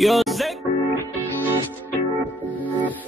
Yo sé.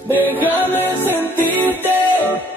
Déjame sentirte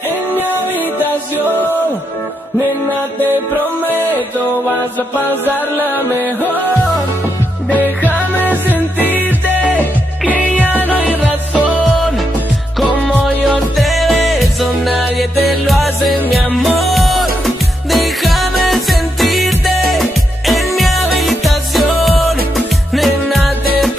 en mi habitación. Nena, te prometo, vas a pasarla mejor.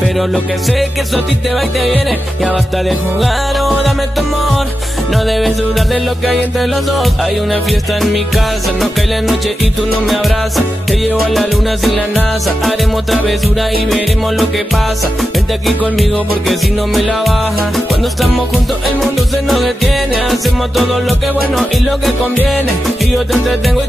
Pero lo que sé que eso a ti te va y te viene. Ya basta de jugar o dame tu amor. No debes dudar de lo que hay entre los dos. Hay una fiesta en mi casa, no cae la noche y tú no me abrazas. Te llevo a la luna sin la NASA. Haremos travesura y veremos lo que pasa. Vente aquí conmigo porque si no me la baja. Cuando estamos juntos el mundo se nos detiene. Hacemos todo lo que es bueno y lo que conviene. Y yo te entretengo y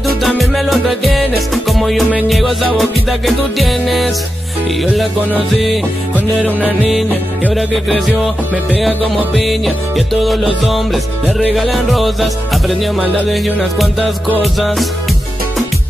tú también me lo entretienes. Como yo me niego a esa boquita que tú tienes. Y yo la conocí cuando era una niña Y ahora que creció me pega como piña Y a todos los hombres le regalan rosas Aprendió maldades y unas cuantas cosas.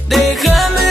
Déjame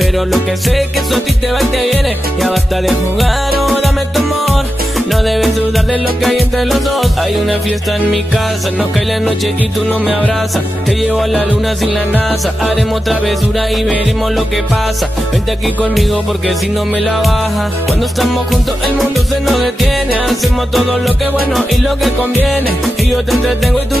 Lo que sé que eso a ti te va y te viene Ya basta de jugar o dame tu amor no debes dudar de lo que hay entre los dos. Hay una fiesta en mi casa, no cae la noche y tú no me abrazas. Te llevo a la luna sin la NASA. Haremos travesura y veremos lo que pasa. Vente aquí conmigo porque si no me la baja. Cuando estamos juntos el mundo se nos detiene. Hacemos todo lo que es bueno y lo que conviene. Y yo te entretengo y tú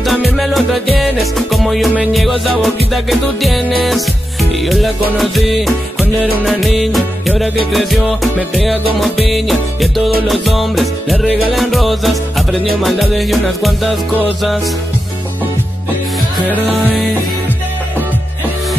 también me lo entretienes. Como yo me niego a esa boquita que tú tienes. Y yo la conocí era una niña Y ahora que creció me pega como piña Y a todos los hombres le regalan rosas Aprendió maldades y unas cuantas cosas. Perdón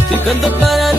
Si canto para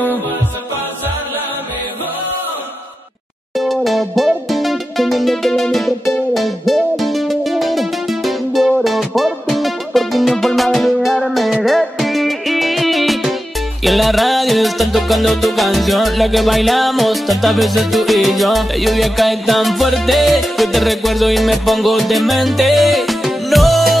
la que bailamos tantas veces tú y yo. La lluvia cae tan fuerte, yo te recuerdo y me pongo demente. No,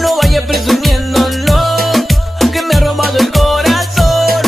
no vayas presumiendo, no, que me ha robado el corazón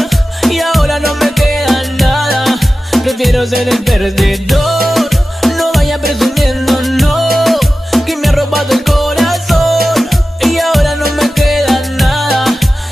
y ahora no me queda nada. Prefiero ser el perdedor. No vayas presumiendo, no, que me ha robado el corazón y ahora no me queda nada.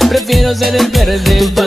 Prefiero ser el perdedor.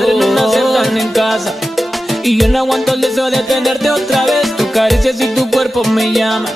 Tenerte otra vez. Tu caricias y tu cuerpo me llaman.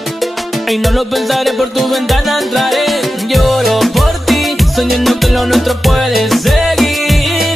Y no lo pensaré por tu ventana entraré. Lloro por ti, soñando que lo nuestro puede seguir.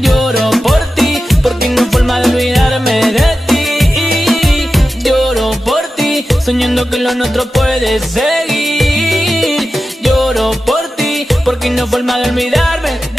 Lloro por ti, porque no forma de olvidarme de ti. Lloro por ti, soñando que lo nuestro puede seguir. Lloro por ti, porque no forma de olvidarme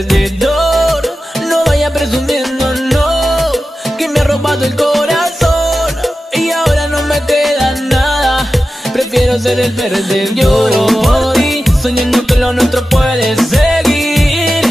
alrededor No vaya presumiendo, no Que me ha robado el corazón. Y ahora no me queda nada. Prefiero ser el perdedor Lloro por ti, soñando que lo nuestro puede seguir.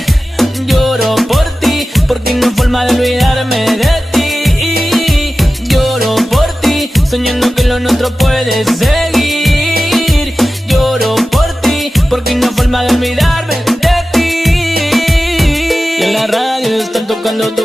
Lloro por ti, porque no hay forma de olvidarme de ti. Lloro por ti, soñando que lo nuestro puede seguir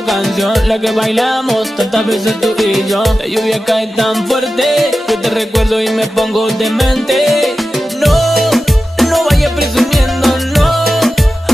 canción, la que bailamos tantas veces tú y yo. La lluvia cae tan fuerte que te recuerdo y me pongo demente. No, no vayas presumiendo, no,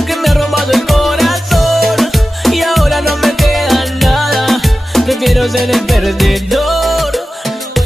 que me ha robado el corazón y ahora no me queda nada. Prefiero ser el perdedor.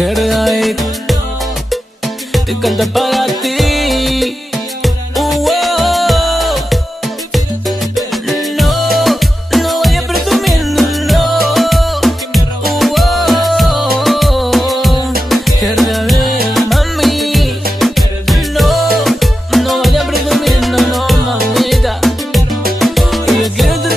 Eh, te canta para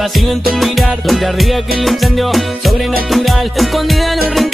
vacío en tu mirar Donde ardía aquel incendio sobrenatural. Escondida en los rincones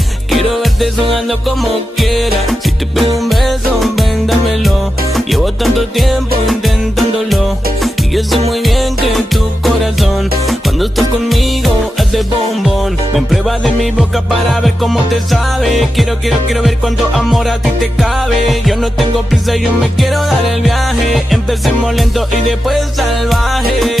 Quiero, quiero, ver cuánto amor a ti te cabe. Yo no tengo prisa, yo me quiero dar el viaje. Empecemos lento y después salvaje.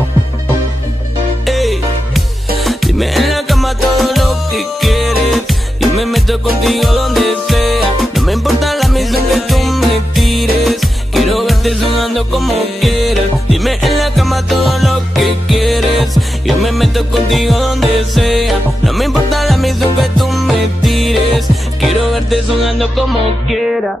Dime en la cama todo lo que quieres. Yo me meto contigo donde sea. No me importa la misión que tú me tires. Quiero verte sudando como quieras.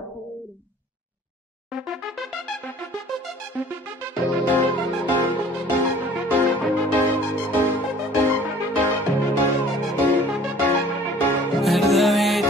David,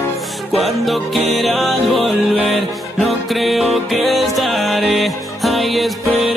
cuando quieras volver, no creo que estaré ahí esperándote.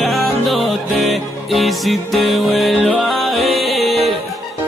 Y si te vuelvo a ver,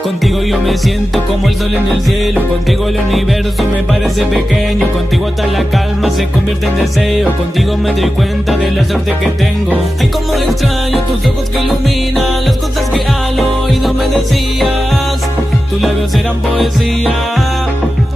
contigo yo me siento como el sol en el cielo. Contigo el universo me parece pequeño. Contigo hasta la calma se convierte en deseo. Contigo me doy cuenta de la suerte que tengo. Ay, como extraño tus ojos que iluminan las cosas que al oído me decías. Tus labios eran poesía.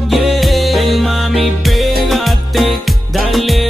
Yeah. Ven mami, pégate, dale,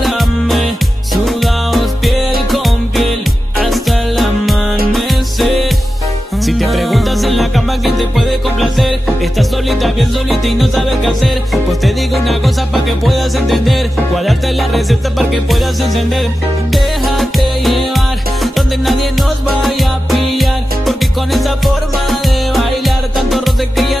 estás solita, bien solita y no sabes qué hacer. Pues te digo una cosa para que puedas entender, guardarte la receta para que puedas encender. Déjate llevar donde nadie nos vaya a pillar, porque con esa forma de bailar tanto roce que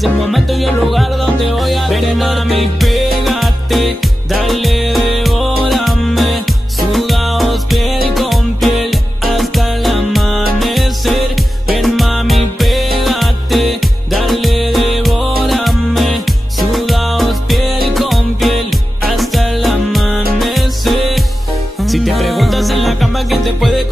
es el momento y el lugar donde voy a Ven mami, pégate, dale,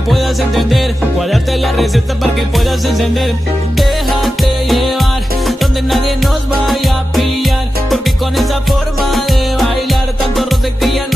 puedas entender, guardarte la receta para que puedas encender. Déjate llevar donde nadie nos vaya a pillar, porque con esa forma de bailar tanto roce que ya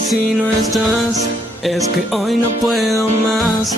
si no estás, es que hoy no puedo más.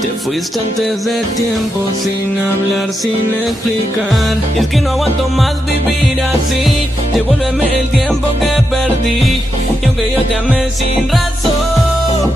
Te fuiste antes de tiempo sin hablar, sin explicar. Y es que no aguanto más vivir así. Devuélveme el tiempo que perdí. Y aunque yo te amé sin razón,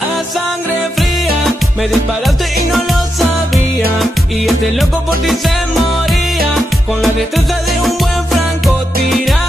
a sangre fría me disparaste y no lo sabía. Y este loco por ti se moría con la destreza de un buen francotirador.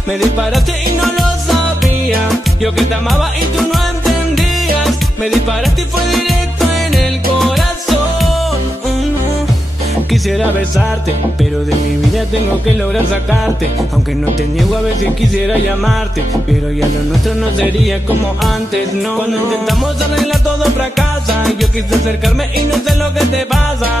Me disparaste y no lo sabía. sabía. Yo que te amaba y tú no entendías. Me disparaste y fue directo en el corazón. Mm, Quisiera besarte, pero de mi vida tengo que lograr sacarte. Aunque no te niego a veces quisiera llamarte, pero ya lo nuestro no sería como antes, no. Cuando intentamos arreglar todo fracasa, yo quise acercarme y no sé lo que te pasa.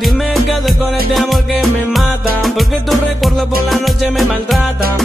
Dime qué hacer con este amor que me mata, porque tu recuerdo por la noche me maltrata.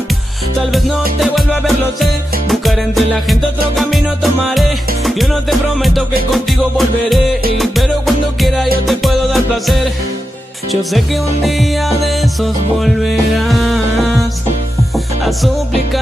Tal vez no te vuelva a ver, lo sé. Buscar entre la gente otro camino tomaré. Yo no te prometo que contigo volveré, pero cuando quiera yo te puedo dar placer. Yo sé que un día de esos volverás a suplicar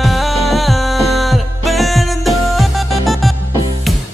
perdón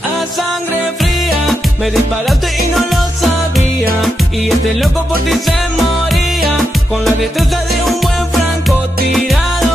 a sangre fría. Me disparaste y no lo sabía. Y este loco por ti se moría con la destreza de un buen francotirador.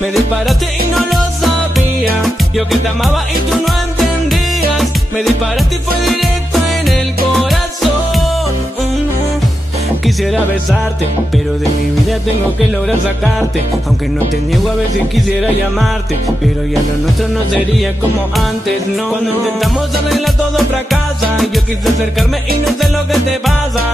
Me disparaste y no lo sabía. Yo que te amaba y tú no entendías. Me disparaste y fue directo en el corazón. Mm, Quisiera besarte, pero de mi vida tengo que lograr sacarte. Aunque no te niego a veces quisiera llamarte, pero ya lo nuestro no sería como antes, no. Cuando intentamos arreglar todo fracasa, yo quise acercarme y no sé lo que te pasa.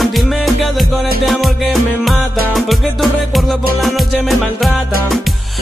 Dime qué hacer con este amor que me mata, porque tu recuerdo por la noche me maltrata.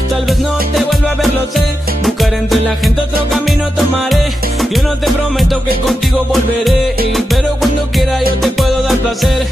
Tal vez no te vuelva a ver, lo sé. Buscar entre la gente otro camino tomaré. Yo no te prometo que contigo volveré, pero cuando quiera yo te puedo dar placer.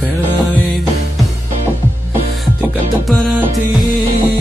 Ger David, te canto para ti.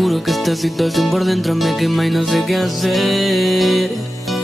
Juro que esta situación por dentro me quema y no sé qué hacer.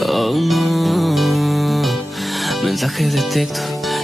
Oh no. Mensajes de texto,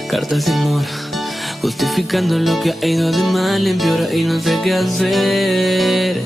cartas de amor. Justificando lo que ha ido de mal en peor y no sé qué hacer.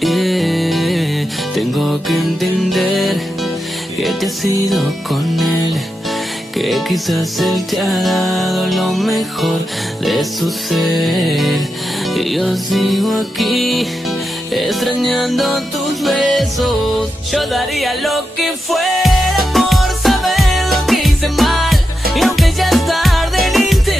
Yeah, Tengo que entender que te has ido con él. Que quizás él te ha dado lo mejor de su ser. Y yo sigo aquí extrañando tus besos. Yo daría lo que fuera por saber lo que hice mal.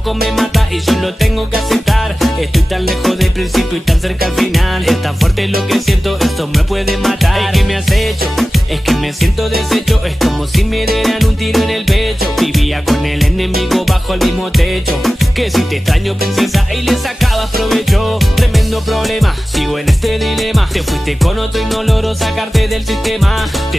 Poco me mata y yo lo tengo que aceptar. Estoy tan lejos del principio y tan cerca al final. Es tan fuerte lo que siento, esto me puede matar. ¿Qué me has hecho? Es que me siento deshecho, es como si me dieran un tiro en el pecho. Vivía con el enemigo bajo el mismo techo. Que si te extraño, princesa, y le sacabas provecho. Tremendo problema, sigo en este dilema. Te fuiste con otro y no logro sacarte del sistema. Te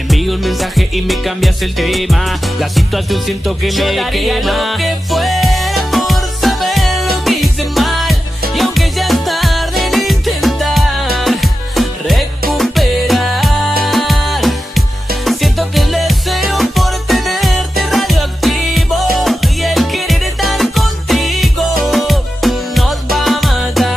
envío un mensaje y me cambias el tema. La situación siento que me daría quema. lo que fuera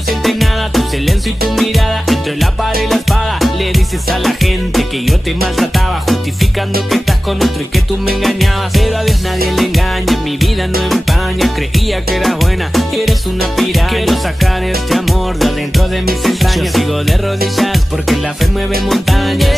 no sientes nada, tu silencio y tu mirada entre la pared y la espada. Le dices a la gente que yo te maltrataba, justificando que estás con otro y que tú me engañabas. Pero a Dios nadie le engaña, mi vida no empaña. Creía que eras buena, eres una piraña. Quiero sacar este amor de adentro de mis entrañas. Yo sigo de rodillas porque la fe mueve montañas.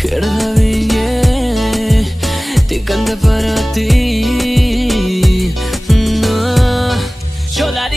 Gerda Ville, te canta para ti.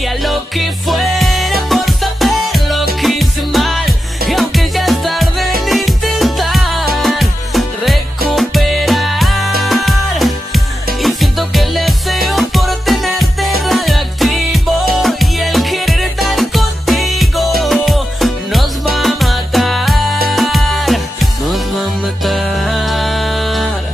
Lo que fuera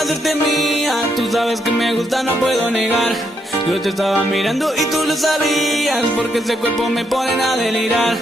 hacerte mía. Tú sabes que me gusta, no puedo negar. Yo te estaba mirando y tú lo sabías, porque ese cuerpo me ponen a delirar.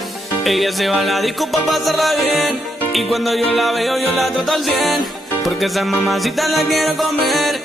Ella se va a la disco pa' pasarla bien, y cuando yo la veo yo la trato al cien, porque esa mamacita la quiero comer.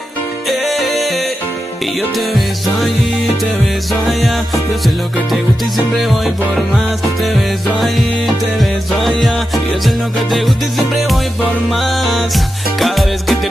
Eh, y yo te beso allí, te beso allá. Yo sé lo que te gusta y siempre voy por más. Te beso allí, te beso allá. Yo sé lo que te gusta y siempre voy por más. Cada vez que te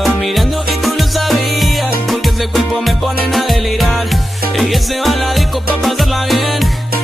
estaba mirando y tú lo sabías. Porque ese cuerpo me ponen a delirar. Ella se va a disco pa' pasarla bien.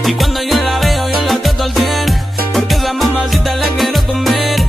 Y cuando yo la veo, yo la trato al cien. Porque esa mamacita la quiero comer.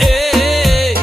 Eh,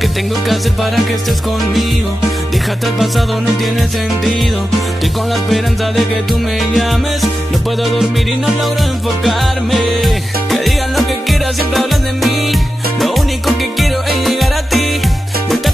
¿Qué tengo que hacer para que estés conmigo? Déjate el pasado, no tiene sentido. Estoy con la esperanza de que tú me llames. No puedo dormir y no logro enfocarme. Que digan lo que quieran, siempre hablan de mí.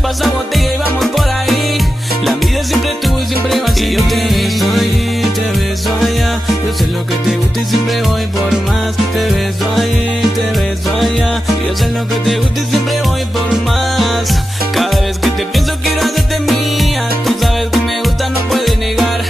Paso botella y vamos por ahí. La vida siempre tú y siempre va a seguir. Y yo te beso allí, te beso allá. Yo sé lo que te gusta y siempre voy por más. Te beso allí, te beso allá. Yo sé lo que te gusta y siempre voy por más. Cada vez que te pienso quiero hacerte mía. Tú sabes que me gusta, no puedes negar.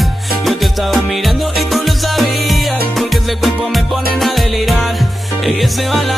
Yo te estaba mirando y tú lo sabías. Porque ese cuerpo me ponen a delirar. Ella se va a la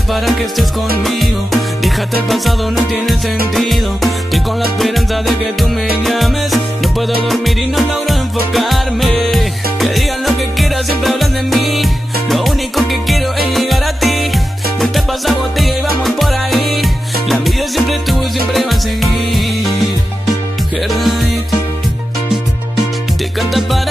para que estés conmigo? Déjate el pasado, no tiene sentido. Estoy con la esperanza de que tú me llames. No puedo dormir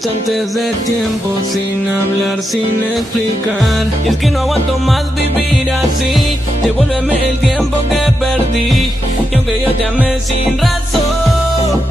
Te fuiste antes de tiempo sin hablar, sin explicar. Y es que no aguanto más vivir así. Devuélveme el tiempo que perdí. Y aunque yo te amé sin razón,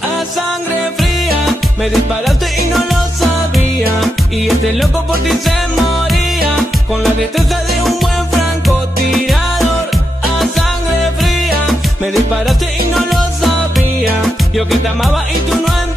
a sangre fría, me disparaste y no lo sabía. Y este loco por ti se moría. Con la destreza de un buen francotirador, a sangre fría, me disparaste y no lo sabía. Yo que te amaba y tú no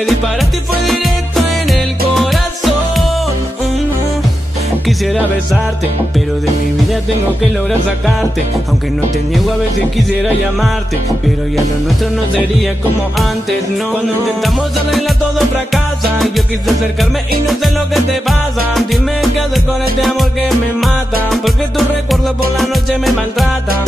me disparaste y fue directo en el corazón. Mm, quisiera besarte, pero de mi vida tengo que lograr sacarte. Aunque no te niego a veces quisiera llamarte, pero ya lo nuestro no sería como antes, no. Cuando intentamos arreglar todo fracasa, yo quise acercarme y no sé lo que te pasa. Dime qué haces con este amor que me mata, porque tu recuerdo por la noche me maltrata.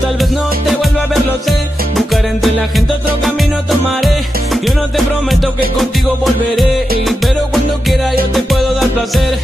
Tal vez no te vuelva a ver, lo sé. Entre la gente otro camino tomaré. Yo no te prometo que contigo volveré, pero cuando quiera yo te puedo dar placer.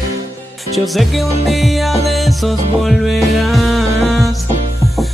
Yo sé que un día de esos volverás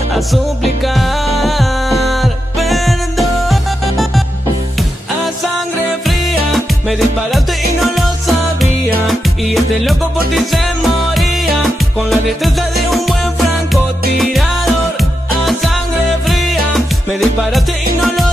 a suplicar perdón. A sangre fría me disparaste y no lo sabía. Y este loco por ti se moría con la destreza de me disparaste y no lo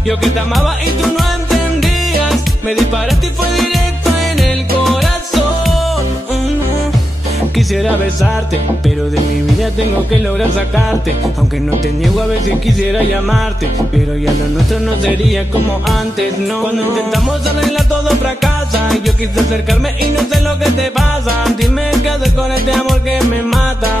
yo que te amaba y tú no entendías. Me disparaste y fue directo en el corazón. Mm, quisiera besarte, pero de mi vida tengo que lograr sacarte. Aunque no te niego a veces quisiera llamarte, pero ya lo nuestro no sería como antes, no. Cuando intentamos arreglar todo fracasa, yo quise acercarme y no sé lo que te pasa. Dime qué haces con este amor que me mata,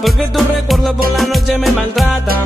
porque tu recuerdo por la noche me maltrata.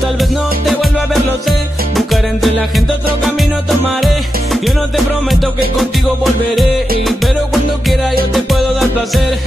Tal vez no te vuelva a ver, lo sé. Buscar entre la gente otro camino tomaré. Yo no te prometo que contigo volveré. Pero cuando quiera yo te puedo dar placer.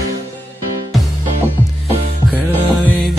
David,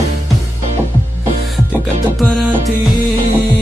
te canto para ti.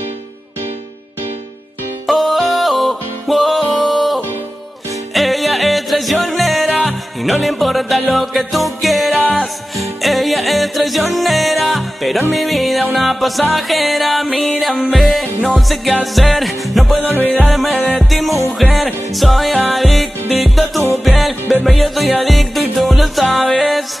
Pasajera. Mírame, no sé qué hacer, no puedo olvidarme de ti, mujer. Soy adicto a tu piel, bebé, yo soy adicto y tú lo sabes.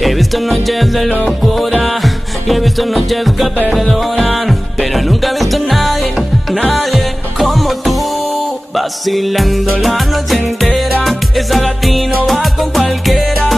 He visto noches de locura y he visto noches que perdonan, pero nunca he visto nadie, nadie como tú, vacilando la noche entera. Esa gatino va con cualquiera,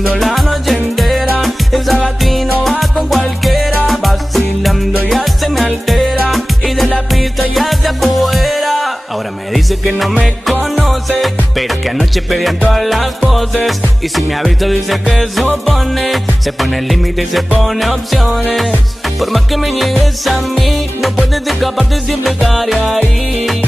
la noche entera. Esa gatino va con cualquiera, vacilando ya se me altera y de la pista ya se apodera. Ahora me dice que no me conoce, pero que anoche pedían todas las poses y si me ha visto dice que supone, se pone el límite y se pone opciones. Por más que me niegues a mí, no puedes escaparte siempre estaré ahí.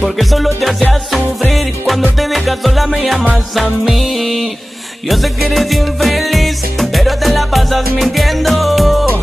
Porque solo te hacía sufrir, cuando te dejas sola me llamas a mí. Yo sé que eres infeliz, pero te la pasas mintiendo.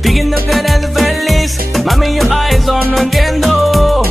Pidiendo que eres feliz, mami yo a eso no entiendo.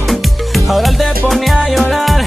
Ahora él te pone a llorar,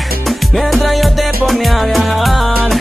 mientras yo te pone a viajar.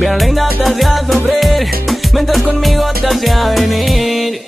Bien linda te hacía sufrir, mientras conmigo te hacía venir.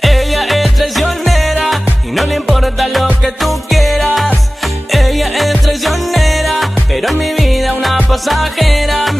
Ella es traicionera y no le importa lo que tú quieras. Ella es traicionera, pero en mi vida una pasajera.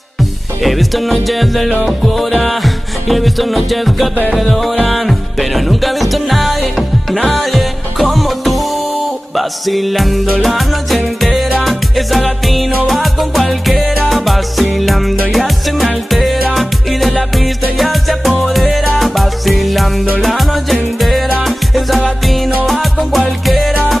He visto noches de locura y he visto noches que perdonan, pero nunca he visto nadie, nadie como tú. Vacilando la noche entera, esa gatino va con cualquiera. Vacilando ya se me altera y de la pista ya se apodera. Vacilando la noche entera, esa gatino va con cualquiera.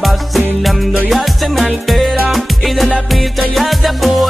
Vacilando ya se me altera y de la pista ya se apodera.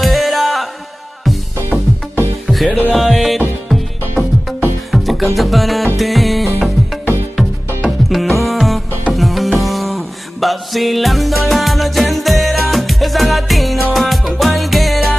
Vacilando la noche entera, esa gatino va con cualquiera.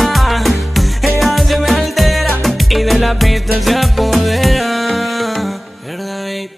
Ella se me altera y de la pista se apodera. David.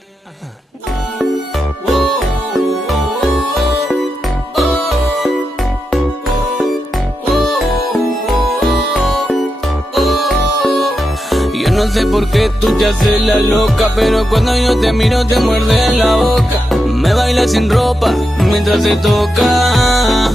Yo no sé por qué tú te haces la loca, pero cuando yo te miro te muerde la boca. Me baila sin ropa mientras se toca.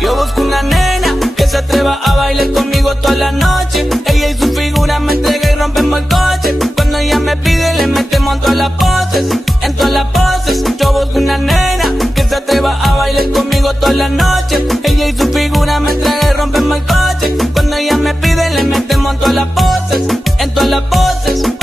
Yo busco una nena que se atreva a bailar conmigo toda la noche. Ella y su figura me entrega y rompemos el coche. Cuando ella me pide le metemos en todas las poses, en todas las poses. Yo busco una nena que se atreva a bailar conmigo toda la noche. Ella y su figura me entrega y rompemos el coche. Cuando ella me pide le metemos en todas las poses, en todas las poses.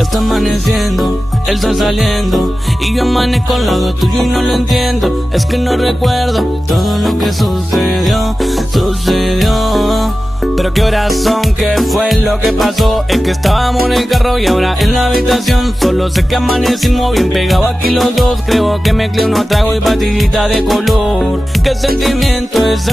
Ya está amaneciendo, el sol saliendo. Y yo amanezco al lado tuyo y no lo entiendo. Es que no recuerdo todo lo que sucedió, sucedió Pero qué horas son, qué fue lo que pasó. Es que estábamos en el carro y ahora en la habitación. Solo sé que amanecimos bien pegados aquí los dos. Creo que me unos trago y pastillita de color. Qué sentimiento, ese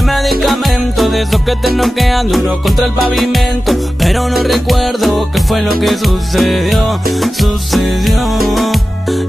medicamento. De esos que te noquean duro contra el pavimento. Pero no recuerdo qué fue lo que sucedió, sucedió.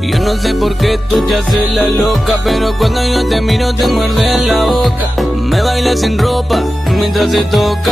Yo no sé por qué tú te haces la loca, pero cuando yo te miro te muerde en la boca. Me baila sin ropa mientras se toca.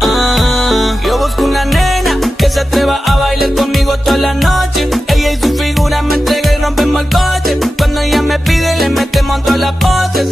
Ah, yo busco una nena que se atreva a bailar conmigo toda la noche. Ella y su figura me entrega y rompemos el coche. Cuando ella me pide le metemos todas las poses,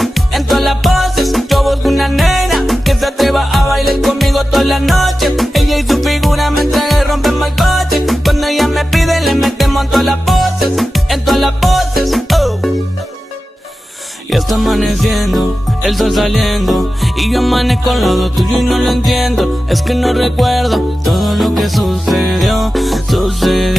el sol saliendo. Y yo amanezco al lado tuyo y no lo entiendo. Es que no recuerdo todo lo que sucedió, sucedió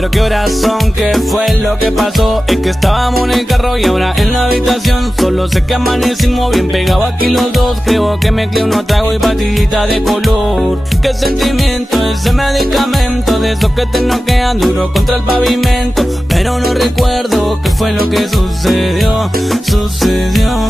Pero qué horas son, qué fue lo que pasó. Es que estábamos en el carro y ahora en la habitación. Solo sé que amanecimos bien pegados aquí los dos. Creo que me unos trago y pastillita de color. Qué sentimiento, ese medicamento. De esos que te noquean duro contra el pavimento. Pero no recuerdo qué fue lo que sucedió, sucedió.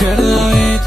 David,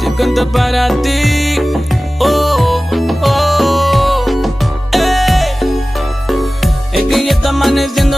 te canto para ti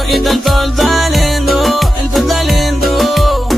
y está el saliendo, el saliendo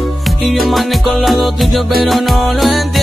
Y yo amanezco al lado tuyo pero no lo entiendo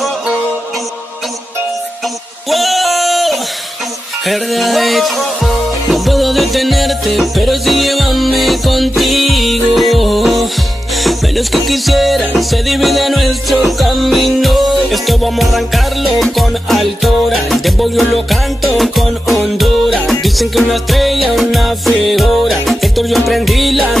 arrancarlo con altura. El tempo yo lo canto con Honduras. Dicen que una estrella, una figura. Héctor, yo aprendí la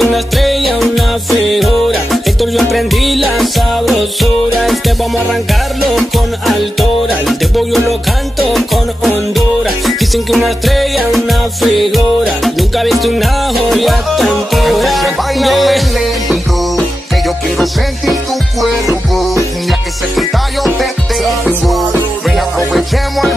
que una estrella, una figura. Héctor, yo aprendí la sabrosura. Este vamos a arrancarlo con altura. El tempo yo lo canto con Honduras. Dicen que una estrella, una figura. Nunca he visto una joya tan pura. Baila Yeah. lento, que yo quiero sentir tu cuerpo. Ya que cerquita yo te tengo, ven aprovechemos el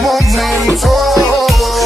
momento.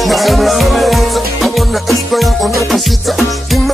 No se me explain una cosita. Dime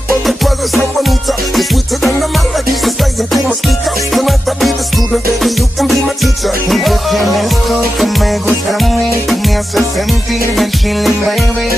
eres tan bonita. You're sweeter than the melodies that's playing through my speakers. Tonight I'll be the student, baby, you can be my teacher. ¿Qué tienes tú que me gusta a mí? Me hace sentir bien chilling, baby.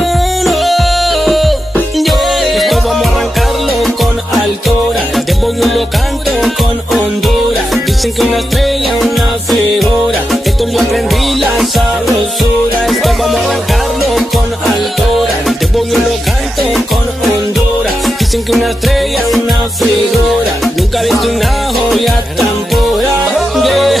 Nunca he visto una joya tan pura. Yeah.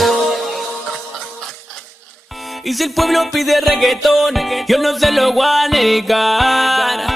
Y si el pueblo pide reggaetón, yo no se lo voy a negar.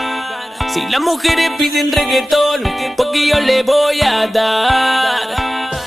Si las mujeres piden reggaetón, porque yo le voy a dar.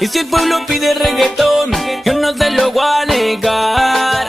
Y si el pueblo pide reggaetón, yo no se lo voy a negar.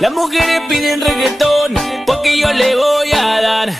Las mujeres piden reggaetón, porque yo le voy a dar.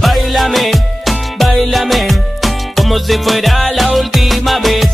Bailame, bailame, como si fuera la última vez.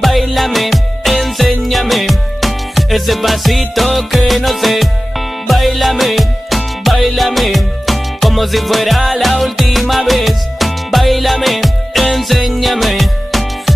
Bailame, enséñame ese pasito que no sé. Bailame, bailame, como si fuera la última vez. Bailame, enséñame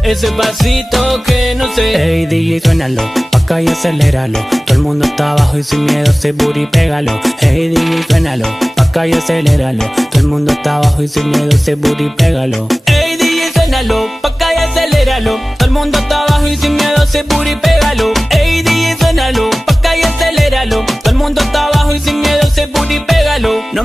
ese pasito que no sé. Ey, DJ, suénalo, acá y aceléralo. Todo el mundo está abajo y sin miedo se booty, pégalo. Ey, DJ, suénalo, y aceléralo. Todo el mundo está abajo y sin miedo se booty, pégalo. Ey, DJ, suénalo, pa' y aceléralo. Todo el mundo está abajo y sin miedo se booty, pégalo. Ey, DJ, suénalo, pa' y aceléralo. Todo el mundo está abajo y sin miedo se booty, pégalo. No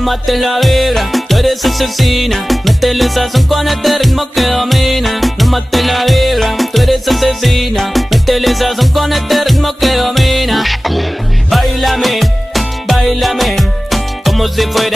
mates la vibra, tú eres asesina. Métele sazón con este ritmo que domina. No mates la vibra, tú eres asesina. Métele sazón con este ritmo que domina. Bailame, bailame, como si fuera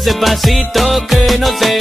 ese pasito que no sé.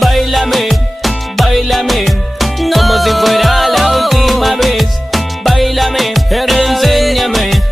Bailame, bailame, como si fuera la última vez. Bailame, enséñame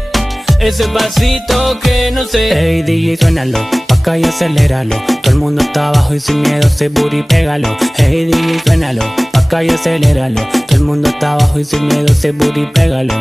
ese pasito que no sé. Ey, DJ, suénalo, pa' acá y aceléralo. Todo el mundo está abajo y sin miedo se booty, pégalo. Ey, DJ, suénalo, pa' acá y aceléralo. Todo el mundo está abajo y sin miedo se booty, pégalo.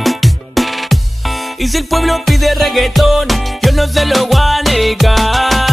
Y si el pueblo pide reggaetón, yo no se lo voy a negar.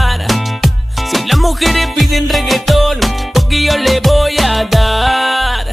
Si las mujeres piden reggaetón, porque yo le voy a dar.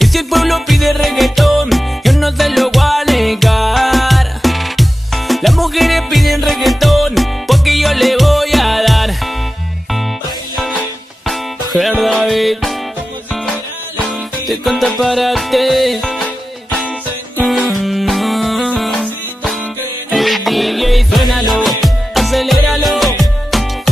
Y si el pueblo pide reggaetón, yo no se lo voy a negar. Las mujeres piden reggaetón, porque yo le voy a dar. Ger David, te canta para ti.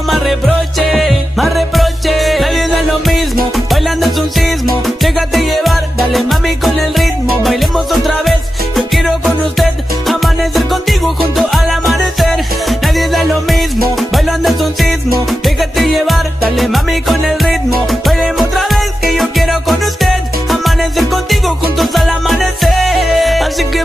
Quiero más reproche Más reproche. Nadie da lo mismo Bailando es un sismo. Déjate llevar, dale mami con el ritmo. Bailemos otra vez Yo quiero con usted Amanecer contigo junto al amanecer. Nadie da lo mismo Bailando es un sismo. Déjate llevar, dale mami con el ritmo. Bailemos otra vez que yo quiero con usted Amanecer contigo juntos al amanecer. Así que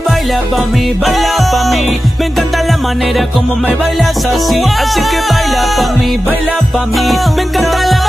baila pa' mí, baila Me encanta la manera como me bailas así. Así que baila pa' mí, baila pa' mí. Me encanta me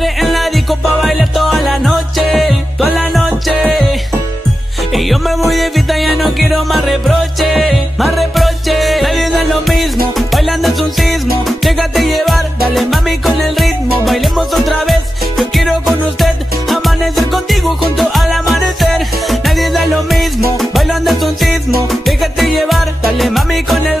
amanecer contigo junto al amanecer. Nadie da lo mismo, bailando es un sismo. Déjate llevar, dale mami con el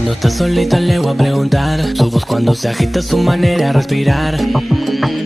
cuando está solita le voy a preguntar. Su voz cuando se agita, su manera de respirar.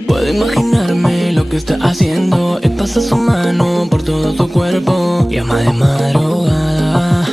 Puedo imaginarme lo que está haciendo. Y pasa su mano por todo su cuerpo. Llama de madrugada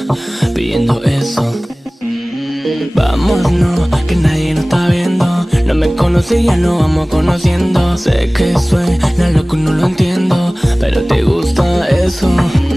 Pidiendo eso. Vámonos, que nadie nos está viendo. No me conoce y ya nos vamos conociendo. Sé que suena loco, no lo entiendo. Pero te gusta eso.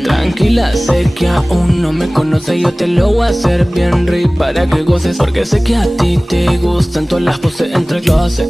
Tranquila, sé que aún no me conoce. Yo te lo voy a hacer bien rico para que goces Porque sé que a ti te gustan todas las poses entre closet.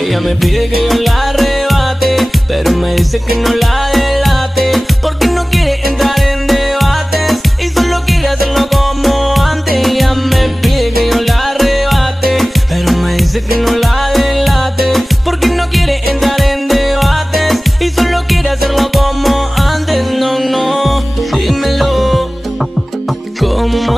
Ella me pide que yo la arrebate, pero me dice que no la delate, porque no quiere entrar en debates y solo quiere hacerlo como antes. Ella me pide que yo la arrebate, pero me dice que no la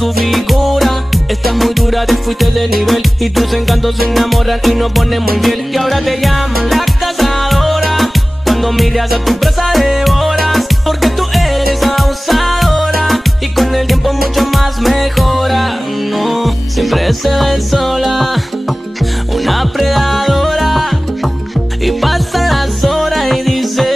su figura. Estás muy dura, te fuiste de nivel. Y tus encantos se enamoran y nos ponen muy bien Y ahora te llaman la cazadora. Cuando miras a tu presa devoras. Porque tú eres abusadora. Y con el tiempo mucho más mejora. No, siempre se ve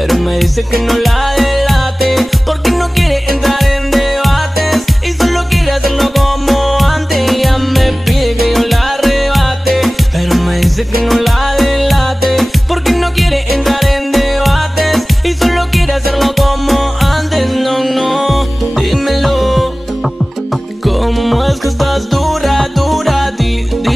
Pero me dice que no la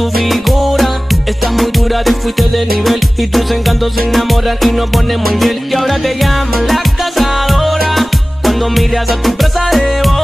su figura. Estás muy dura, te fuiste de nivel. Y tus encantos se enamoran y nos ponen muy bien. Y ahora te llaman la cazadora. Cuando miras a tu presa devoras. Porque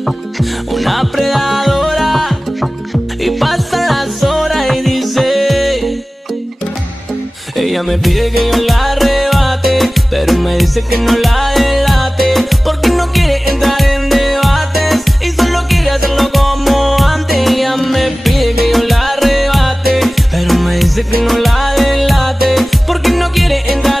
dice que no la delate, porque no quiere entrar en debates y solo quiere hacerlo como antes. Ella me pide que yo la arrebate, pero me dice que no la delate, porque no quiere entrar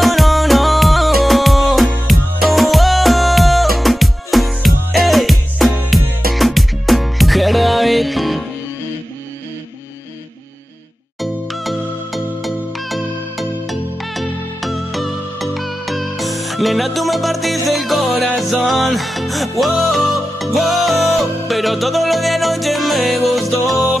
todo lo de anoche me gustó.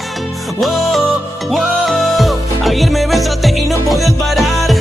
Wow, wow, ayer me besaste y no podías parar.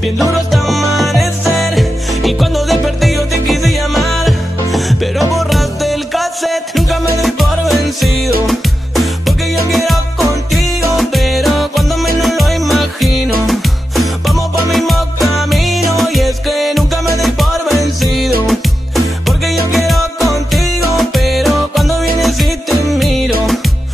Bien duro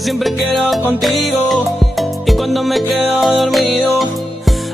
siempre quiero contigo. Y cuando me quedo dormido,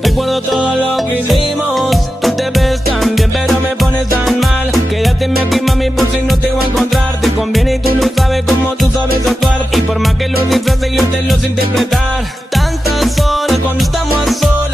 recuerdo todo lo que hicimos. Tú te ves tan bien, pero me pones tan mal. Quédate aquí, mami, por si no te voy a encontrar. Te conviene y tú lo sabes como tú sabes actuar. Y por más que los disfraces, yo te los interpretar. Tantas horas cuando estamos a solas.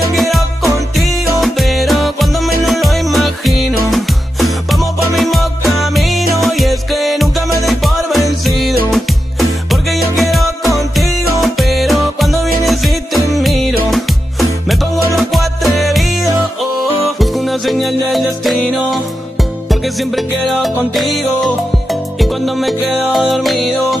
Porque siempre quiero contigo. Y cuando me quedo dormido,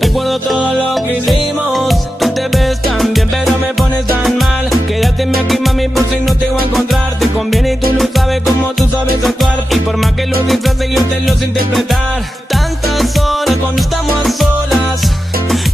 recuerdo todo lo que hicimos. Tú te ves tan bien, pero me pones tan mal. Quédate aquí, mami, por si no te voy a encontrar. Te conviene y tú lo sabes como tú sabes actuar. Y por más que los disfraces, yo te los interpretar. Tantas horas cuando estamos a solas.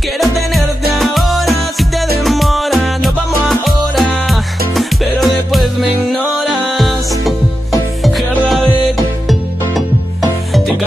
Quiero tenerte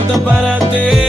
canto para ti.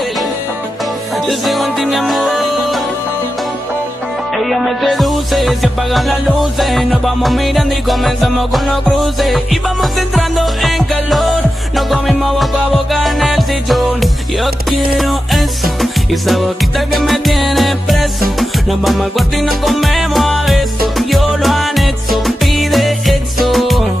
Ella me seduce, se apagan las luces, nos vamos mirando y comenzamos con los cruces y vamos entrando en calor. Nos comimos boca a boca en el sillón. Yo quiero eso y esa boquita que me tiene preso. Nos vamos al cuarto y nos comemos a besos. Yo lo anexo, pide exo.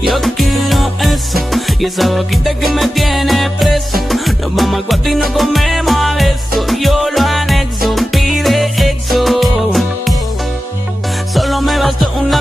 Yo quiero eso y esa boquita que me tiene preso. Nos vamos al cuarto y nos comemos a besos. Yo lo anexo,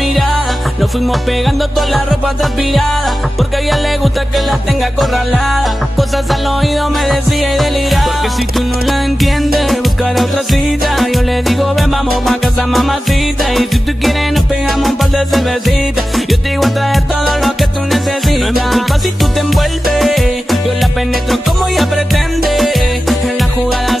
mirada. Nos fuimos pegando toda la ropa transpirada. Porque a ella le gusta que la tenga acorralada. Cosas al oído me decía y deliraba. Porque si tú no la entiendes, buscar otra cita. Yo le digo, ven, vamos pa' casa, mamacita. Y si tú quieres, nos pegamos un par de cervecitas. Yo te digo a traer todo lo que tú necesitas. No es mi culpa si tú te envuelves. Yo la penetro como ella pretende. En la jugada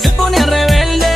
se pone rebelde.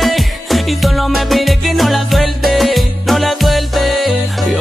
Y solo me pide que no la suelte,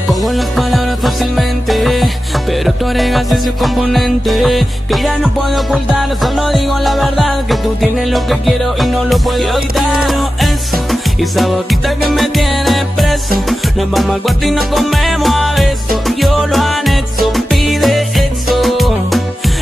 pongo las palabras fácilmente, pero tú agregas ese componente que ya no puedo ocultar. Solo digo la verdad que tú tienes lo que quiero y no lo puedo Yo quiero eso y esa boquita que me tiene preso. Nos vamos al cuarto y nos comemos a besos. Yo lo anexo, pide exo.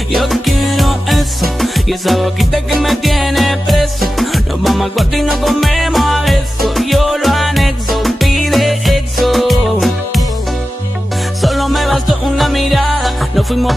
Yo quiero eso y esa boquita que me tiene preso. Nos vamos al cuarto y nos comemos a besos.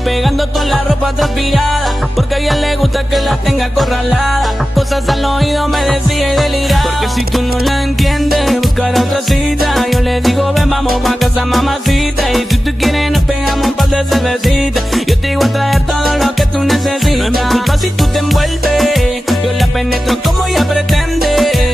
Pegando toda la ropa transpirada. Porque a ella le gusta que la tenga acorralada. Cosas al oído me decía y deliraba. Porque si tú no la entiendes, buscar otra cita. Yo le digo, ven, vamos pa' casa, mamacita. Y si tú quieres, nos pegamos un par de cervecitas. Yo te digo a traer todo lo que tú necesitas. No es mi culpa si tú te envuelves. Yo la penetro como ella pretende.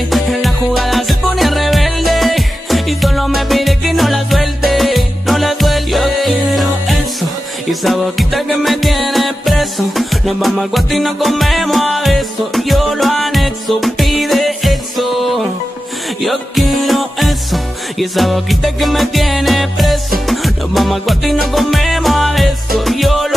Y esa boquita que me tiene preso. Nos vamos al cuarto y nos comemos a besos. Yo lo anexo, pide eso. Yo quiero eso. Y esa boquita que me tiene preso. Nos vamos al cuarto y nos comemos a besos. Yo lo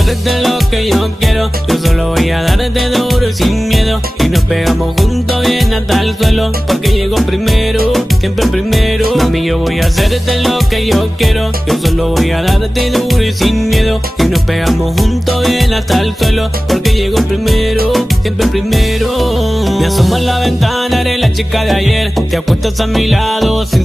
hacerte lo que yo quiero. Yo solo voy a darte duro y sin miedo. Y nos pegamos juntos bien hasta el suelo, porque llego primero, siempre primero. Mami, yo voy a hacerte lo que yo quiero. Yo solo voy a darte duro y sin miedo. Y nos pegamos juntos bien hasta el suelo, porque llego primero, siempre primero. Me asomo a la ventana, eres la chica de ayer. Te acuestas a mi lado sin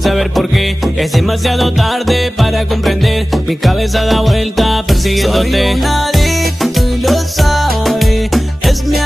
saber por qué. Es demasiado tarde para comprender. Mi cabeza da vuelta persiguiéndote. Soy un adicto y lo sabe. Es mi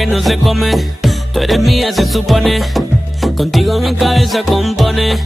que no se come. Tú eres mía, se supone. Contigo mi cabeza compone.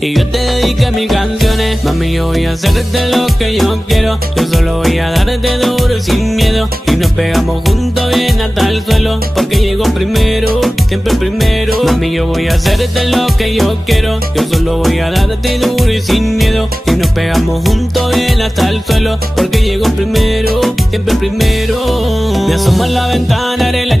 Y yo te dediqué mis canciones. Mami, yo voy a hacerte lo que yo quiero. Yo solo voy a darte duro y sin miedo. Y nos pegamos juntos bien hasta el suelo. Porque llego primero, siempre primero. Mami, yo voy a hacerte lo que yo quiero. Yo solo voy a darte duro y sin miedo. Y nos pegamos juntos bien hasta el suelo. Porque llego primero, siempre primero. Me asomo a la ventana, eres la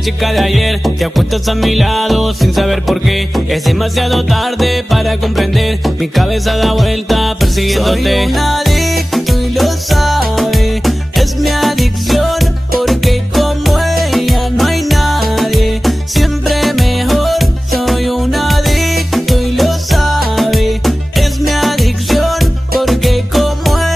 chica de ayer. Te acuestas a mi lado sin saber por qué. Es demasiado tarde para comprender. Mi cabeza da vuelta persiguiéndote. Soy un adicto y lo sabe.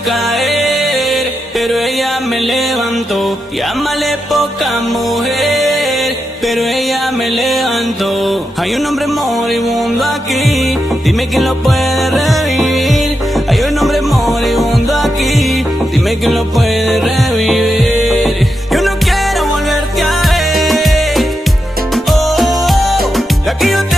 Caer. Pero ella me levantó. Llámale poca mujer. Pero ella me levantó. Hay un hombre moribundo aquí. Dime quién lo puede revivir. Hay un hombre moribundo aquí. Dime quién lo puede revivir.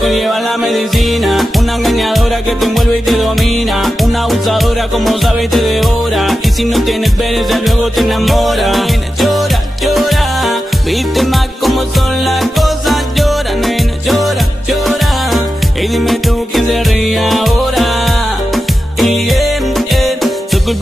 Que lleva la medicina. Una engañadora que te envuelve y te domina. Una abusadora como sabe te devora. Y si no tienes experiencia luego te enamora. Nena, Llora, llora. Viste más cómo son las cosas. Llora, nena, llora, llora. Y dime tú quién se ríe ahora.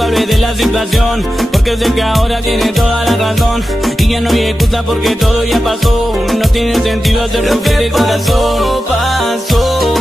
Culpable de la situación Porque sé que ahora tiene toda la razón Y ya no hay excusa porque todo ya pasó. No tiene sentido hacer que de corazón. pasó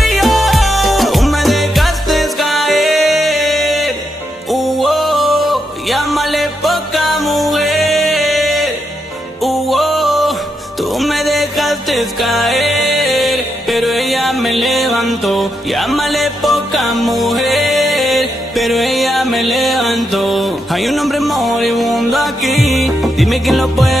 ¿quién lo?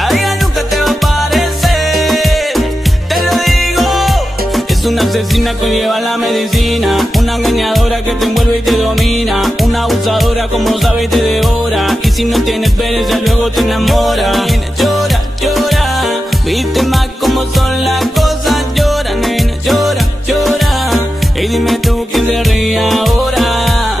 si no tienes pereza luego te enamora Nena, llora, llora. Viste más como son las cosas. Llora, nena, llora, llora. Y dime tú quién se ríe ahora.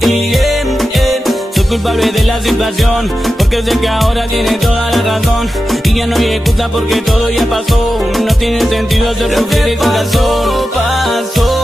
Y eh, eh, soy culpable de la situación Porque sé que ahora tiene toda la razón. Y ya no hay excusa porque todo ya pasó. No tiene sentido hacer sufrir el corazón. pasó.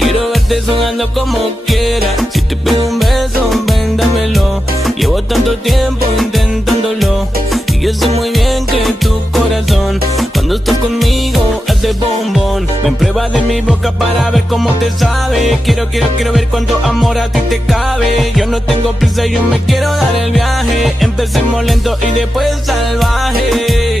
cómo te sabe. Quiero, quiero, quiero ver cuánto amor a ti te cabe. Yo no tengo prisa, yo me quiero dar el viaje. Empecemos lento y después salvaje.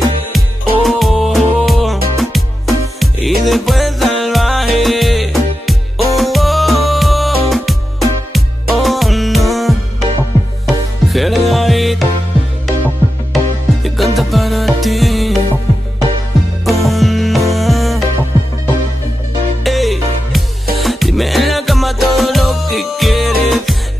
Oh, oh, oh. y después.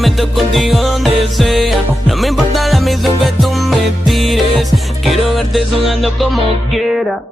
meto contigo donde sea. No me importa la misión que tú me tires. Quiero verte sonando como quiera.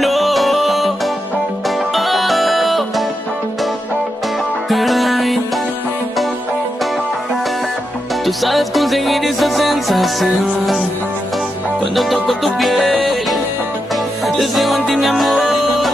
No. Oh. Tú sabes conseguir esa sensación Cuando toco tu piel. Deseo en ti mi amor.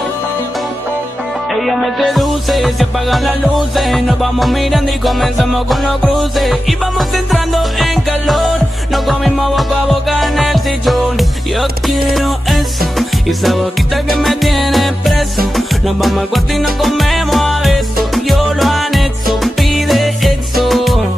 Ella me quedó seduce, se apagan las luces. Nos vamos mirando y comenzamos con los cruces. Y vamos entrando en calor. Nos comimos boca a boca en el sillón. Yo quiero eso. Y esa boquita que me tiene preso. Nos vamos al cuarto y nos comemos a besos Yo lo anexo, pide exo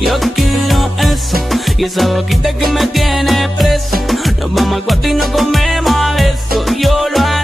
Yo quiero eso. Y esa boquita que me tiene preso. Nos vamos al cuarto y nos comemos a besos Yo lo anexo,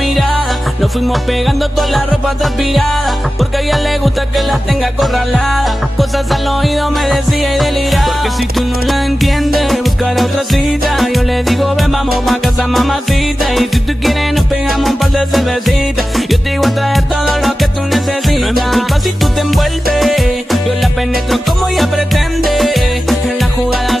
mirada. Nos fuimos pegando toda la ropa transpirada Porque a ella le gusta que la tenga acorralada. Cosas al oído me decía y deliraba. Porque si tú no la entiendes, buscar otra cita. Yo le digo, ven, vamos pa' casa, mamacita. Y si tú quieres, nos pegamos un par de cervecitas. Yo te digo a traer todo lo que tú necesitas No es mi si tú te envuelves. Yo la penetro como ella pretende. En la jugada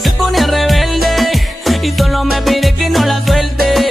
se pone rebelde. Y solo me pide que no la suelte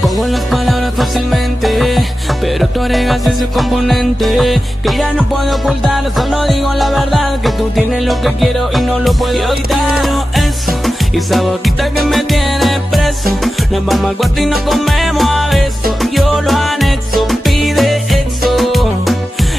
pongo las palabras fácilmente Pero tú agregas ese componente Que ya no puedo ocultar Solo digo la verdad Que tú tienes lo que quiero y no lo puedo evitar. Yo quiero eso Y esa boquita que me tiene preso Nos vamos al cuarto y nos comemos a besos Yo lo anexo, pide exo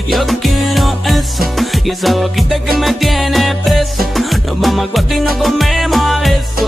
Yo quiero eso Y esa boquita que me tiene preso Nos vamos al cuarto y nos comemos a besos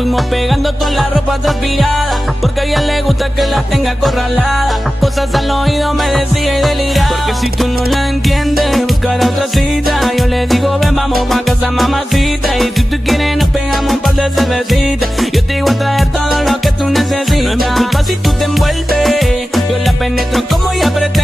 fuimos pegando toda la ropa transpirada Porque a ella le gusta que la tenga acorralada. Cosas al oído me decía y deliraba. Porque si tú no la entiendes, buscar otra cita. Yo le digo, ven, vamos pa' casa, mamacita. Y si tú quieres, nos pegamos un par de cervecitas. Yo te digo a traer todo lo que tú necesitas No es mi culpa si tú te envuelves Yo la penetro como ella pretende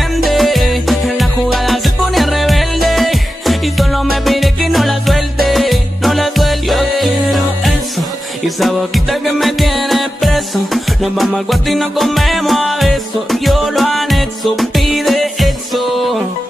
Boquita que me tiene preso. Nos vamos al cuarto y nos comemos a besos Yo lo anexo, pide exo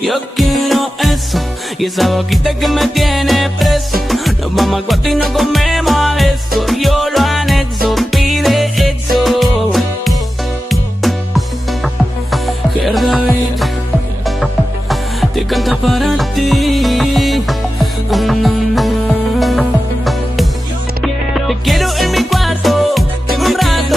Yo quiero eso. Y esa boquita que me tiene preso. Nos vamos al cuarto y nos comemos a besos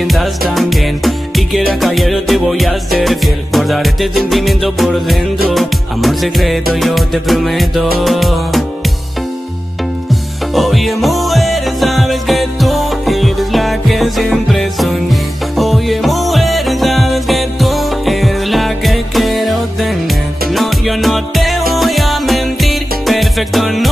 sientas también. Y quieras callar, yo te voy a ser fiel. Guardar este sentimiento por dentro, amor secreto, yo te prometo.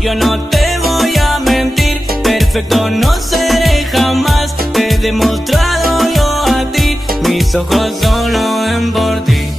Yo no te voy a mentir, perfecto no seré jamás. Te he demostrado yo a ti, mis ojos solo ven por ti.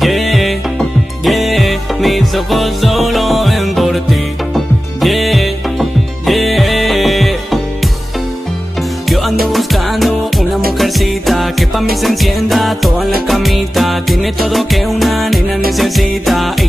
Yeah, yeah, mis ojos solo ven por ti. Yeah, yeah. Yo ando buscando una mujercita que pa' mí se encienda toda la camita. Tiene todo que una nena necesita.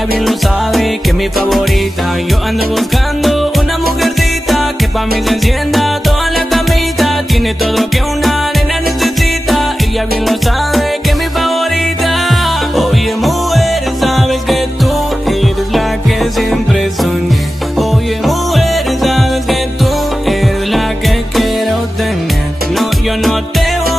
Ella bien lo sabe que es mi favorita. Yo ando buscando una mujercita pa' mí se encienda toda la camita. Tiene todo que una nena necesita. Ella bien lo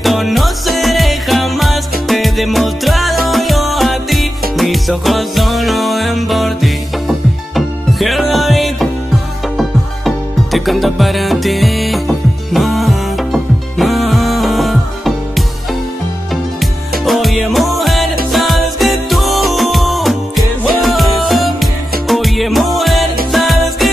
No seré jamás. Te he demostrado yo a ti. Mis ojos solo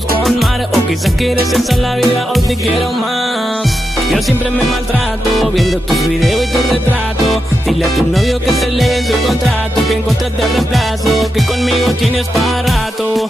busco un mar. O quizás quieres esa la vida, hoy te quiero más. Yo siempre me maltrato viendo tus videos y tu retrato. Dile a tu novio que se lee su contrato. Que encontraste reemplazo, que conmigo tienes para rato.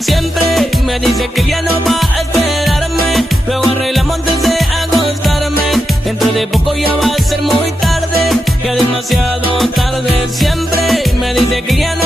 Siempre me dice que ya no va a esperarme. Luego arreglamos antes de acostarme. Dentro de poco ya va a ser muy tarde. Ya demasiado tarde. Siempre me dice que ya no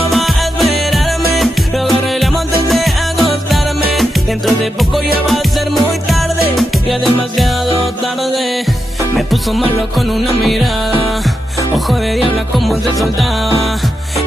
Malo con una mirada. Ojo de diabla como se soltaba.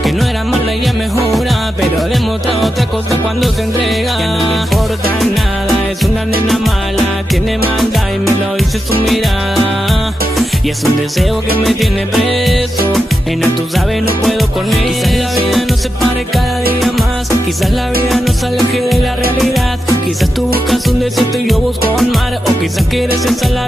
Que no era mala, ella me jura. Pero demostró otra cosa cuando se entrega. Que no me importa nada, es una nena mala. Tiene maldad y me lo dice su mirada. Y es un deseo que me tiene preso. Nena, tú sabes, no puedo con eso. Quizás la vida no se pare cada día más. Quizás la vida nos aleje de la realidad. Quizás tú buscas un desierto y yo busco un mar. O quizás quieres esa la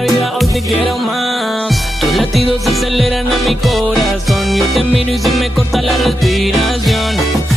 vida, hoy te quiero más. Tus latidos aceleran a mi corazón. Yo te miro y se me corta la respiración.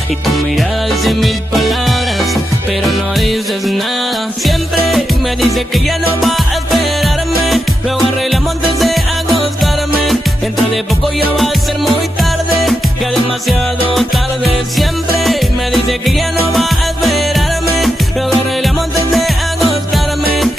Y tu mirada dice mil palabras, pero no dices nada. Siempre me dice que ya no va a esperarme. Luego arreglamos antes de acostarme. Dentro de poco ya va a ser muy tarde, ya demasiado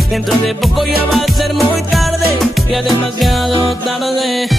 Dentro de poco ya va a ser muy tarde, ya demasiado tarde.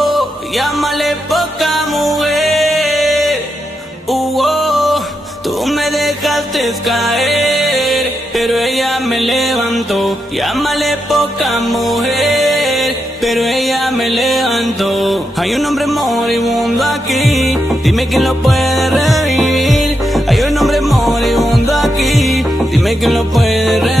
Llámale poca mujer, pero ella me levantó. Hay un hombre moribundo aquí, dime quién lo puede revivir. Hay un hombre moribundo aquí, dime quién lo puede revivir.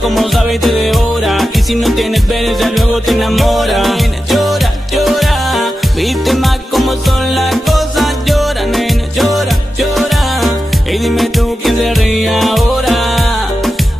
Como sabe te devora. Y si no tienes experiencia luego te enamora. Nena, llora, llora. Viste más como son las cosas. Llora, nena, llora, llora. Y dime tú quién se ríe ahora.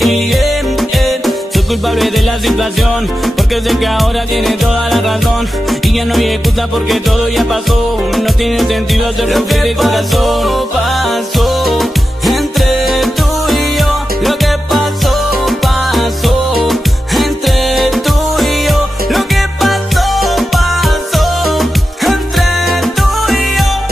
Y eh, eh, soy culpable de la situación Porque sé que ahora tiene toda la razón. Y ya no hay excusa porque todo ya pasó. No tiene sentido hacer sufrir el corazón. pasó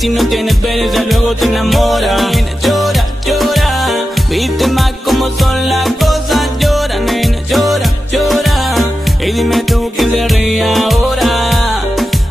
si no tienes experiencia luego te enamora. Nena, llora, llora. Viste más como son las cosas. Llora, nena, llora, llora. Y dime tú quién se ríe ahora.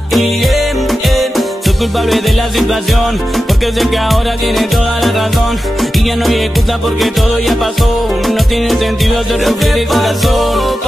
Y eh, eh, soy culpable de la situación Porque sé que ahora tiene toda la razón. Y ya no hay excusa porque todo ya pasó. No tiene sentido hacer sufrir el corazón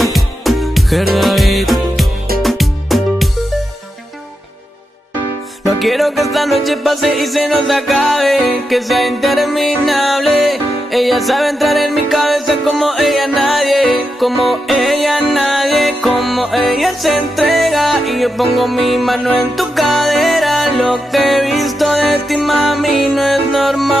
noche pase y se nos acabe, que sea interminable. Ella sabe entrar en mi cabeza como ella nadie, como ella nadie, como ella se entrega y yo pongo mi mano en tu cadera. Lo que he visto de ti, mami, no es normal.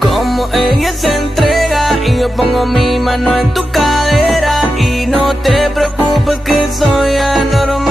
Como ella se entrega y yo pongo mi mano en tu cadera y no te preocupes que soy anormal.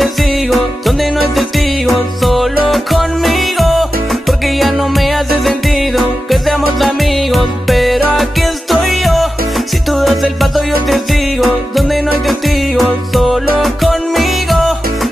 El paso yo te sigo. Donde no hay testigos, solo conmigo. Porque ya no me hace sentido que seamos amigos. Pero aquí estoy yo. Si tú das el paso yo te sigo. Donde no hay testigos, solo conmigo.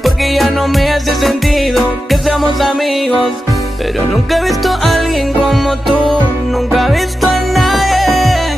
Porque ya no me hace sentido que seamos amigos. Pero nunca he visto a alguien como tú. Nunca he visto a nadie.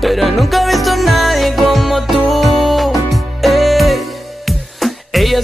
Pero nunca he visto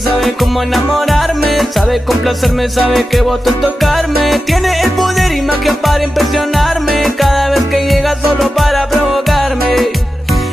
sabe cómo enamorarme, sabe complacerme, sabe qué botón tocarme. Tiene el poder y magia para impresionarme. Cada vez que llega solo para provocarme.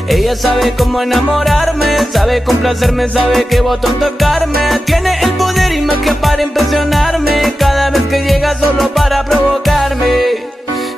Ella sabe cómo enamorarme, sabe complacerme, sabe qué botón tocarme. Tiene el poder y magia para impresionarme. Cada vez que llega solo para provocarme.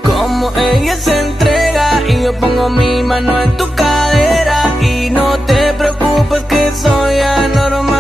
Como ella se entrega y yo pongo mi mano en tu cadera. Y no te preocupes que soy anormal.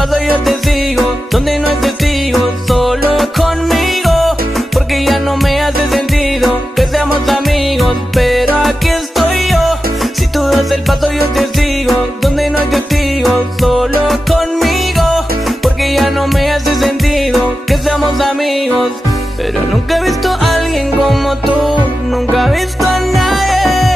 Paso yo te sigo. Donde no hay testigos, solo conmigo. Porque ya no me hace sentido que seamos amigos. Pero aquí estoy yo. Si tú das el paso yo te sigo. Donde no hay testigos, solo conmigo. Porque ya hace sentido que seamos amigos. Pero nunca he visto a alguien como tú,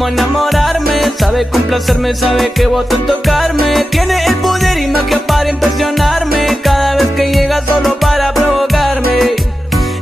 cómo enamorarme, sabe complacerme, sabe que botón tocarme. Tiene el poder y magia para impresionarme cada vez que llega solo para provocarme.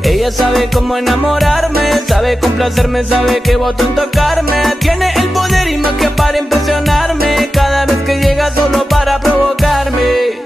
Ella sabe cómo enamorarme, sabe complacerme, sabe que botón tocarme. Tiene el poder y magia para impresionarme cada vez que llega solo para provocarme.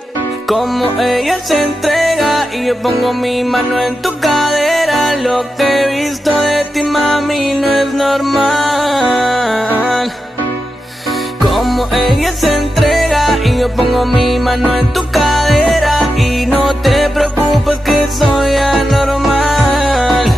Como ella se entrega y yo pongo mi mano en tu Lo que he visto de ti, mami, no es normal. Como ella se entrega y yo pongo mi mano en tu cadera. Y no te preocupes que soy anormal.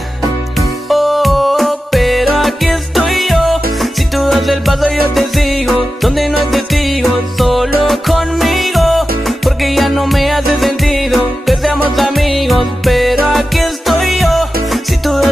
Oh, pero aquí estoy yo. Si tú das el paso, yo te sigo. Donde no hay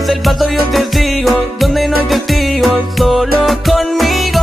das el paso, yo te sigo. Donde no hay testigos, solo conmigo.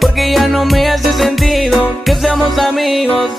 Porque ya no me hace sentido que seamos amigos.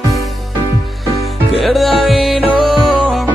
Verdad vino,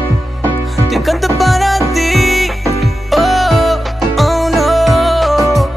te canto para ti. Oh, oh no.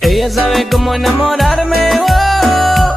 Ella sabe cómo enamorarme. oh.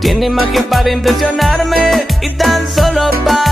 Tiene magia para impresionarme y tan solo para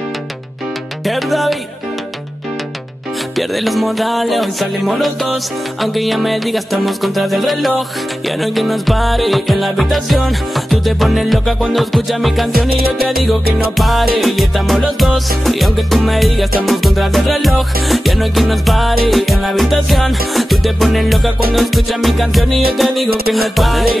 Modales, hoy salimos los dos. Aunque ya me digas estamos contra del reloj. Ya no hay quien nos pare en la habitación. Tú te pones loca cuando escuchas mi canción Y yo te digo que no pare. Y estamos los dos Y aunque tú me digas estamos contra del reloj. Ya no hay quien nos pare en la habitación. Tú te pones loca cuando escuchas mi canción Y yo te digo que no pare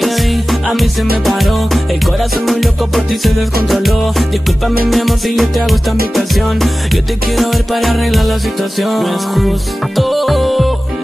A mí se me paró El corazón muy loco por ti se descontroló. Discúlpame mi amor si yo te hago esta invitación. Yo te quiero ver para arreglar la situación. No es justo,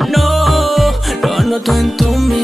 no Lo noto en tu mirada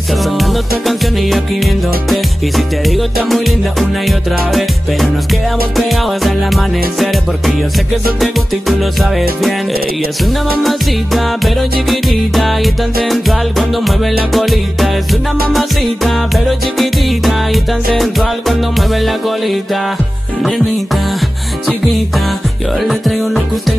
Está sonando esta canción y yo aquí viéndote. Y si te digo está muy linda una y otra vez. Pero nos quedamos pegados hasta el amanecer Porque yo sé que eso te gusta y tú lo sabes bien. Ella es una mamacita pero chiquitita Y tan sensual cuando mueve la colita. Es una mamacita pero chiquitita Y tan sensual cuando mueve la colita. Nenita, chiquita Yo le traigo lo que usted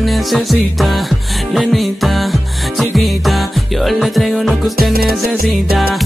necesita. Nenita, Yo le traigo lo que usted necesita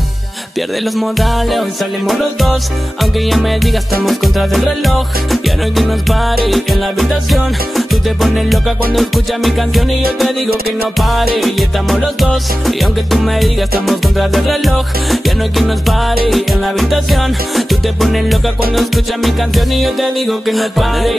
Pierde los modales, hoy salimos los dos. Aunque ya me diga estamos contra del reloj. Ya no hay quien nos pare en la habitación. Tú te pones loca cuando escuchas mi canción Y yo te digo que no pare. Y estamos los dos Y aunque tú me digas estamos contra del reloj. Ya no hay quien nos pare en la habitación. Tú te pones loca cuando escuchas mi canción Y yo te digo que no pare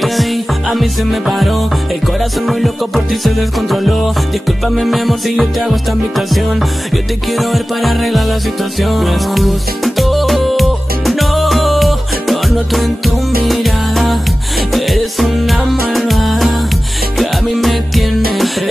A mí se me paró. El corazón muy loco por ti se descontroló. Discúlpame mi amor si yo te hago esta invitación. Yo te quiero ver para arreglar la situación justo, no Lo noto en tu mirada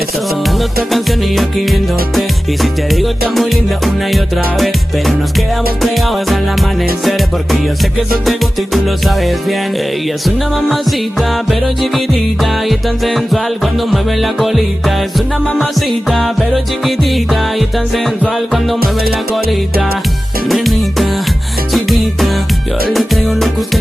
Está sonando esta canción y yo aquí viéndote. Y si te digo está muy linda una y otra vez. Pero nos quedamos pegados el amanecer Porque yo sé que eso te gusta y tú lo sabes bien. Ella es una mamacita pero chiquitita Y es tan sensual cuando mueve la colita. Es una mamacita pero chiquitita Y es tan sensual cuando mueve la colita. Nenita, chiquita Yo le traigo lo que usted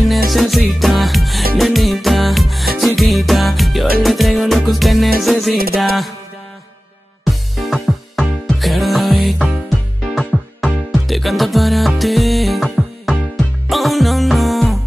necesita. Nenita, Yo le traigo lo que usted necesita. David Te canto para ti. Oh no no.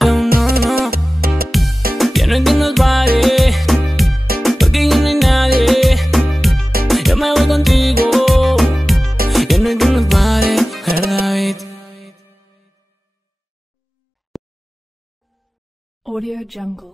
Oh no no. Ya no hay quien nos pare Porque ya no hay nadie. Yo me voy contigo. Ya no hay quien nos pare David Audio Jungle.